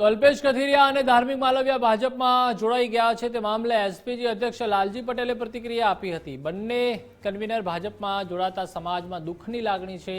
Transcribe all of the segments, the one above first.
તો અલ્પેશ કથિરિયા અને ધાર્મિક માલવિયા ભાજપમાં જોડાઈ ગયા છે. તે મામલે એસપીજી અધ્યક્ષ લાલજી પટેલે પ્રતિક્રિયા આપી હતી. બંને કન્વીનર ભાજપમાં જોડાતા સમાજમાં દુઃખની લાગણી છે.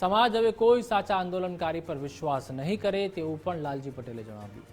સમાજ હવે કોઈ સાચા આંદોલનકારી પર વિશ્વાસ નહીં કરે તેવું પણ લાલજી પટેલે જણાવ્યું.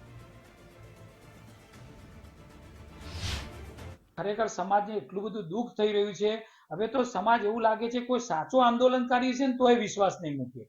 ખરેખર સમાજને એટલું બધું દુઃખ થઈ રહ્યું છે. હવે તો સમાજ એવું લાગે છે કોઈ સાચો આંદોલનકારી છે ને તોય વિશ્વાસ નહીં મૂકે.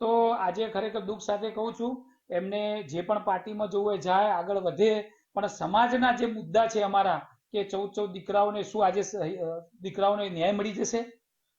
તો આજે ખરેખર દુઃખ સાથે કહું છું એમને જે પણ પાર્ટીમાં જવું હોય જાય, આગળ વધે. પણ સમાજના જે મુદ્દા છે અમારા, કે ચૌદ ચૌદ દીકરાઓને શું આજે દીકરાઓને ન્યાય મળી જશે?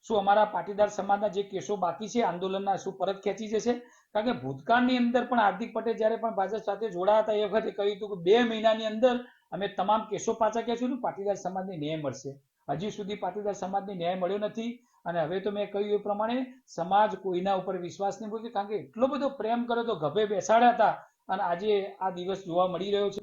શું અમારા પાટીદાર સમાજના જે કેસો બાકી છે, આંદોલનના, શું પરત ખેંચી જશે? કારણ કે ભૂતકાળની અંદર પણ હાર્દિક પટેલ જ્યારે પણ ભાજપ સાથે જોડાયા હતા, એ વખતે કહ્યું હતું કે બે મહિનાની અંદર અમે તમામ કેસો પાછા ખેંચીશું પાટીદાર સમાજને ન્યાય મળશે. હજી સુધી પાટીદાર સમાજને ન્યાય મળ્યો નથી અને હવે તો મેં કહ્યું એ પ્રમાણે સમાજ કોઈના ઉપર વિશ્વાસ નહીં મૂકે કારણ કે એટલો બધો પ્રેમ કર્યો તો ગભે બેસાડ્યા હતા અને આજે આ દિવસ જોવા મળી રહ્યો છે.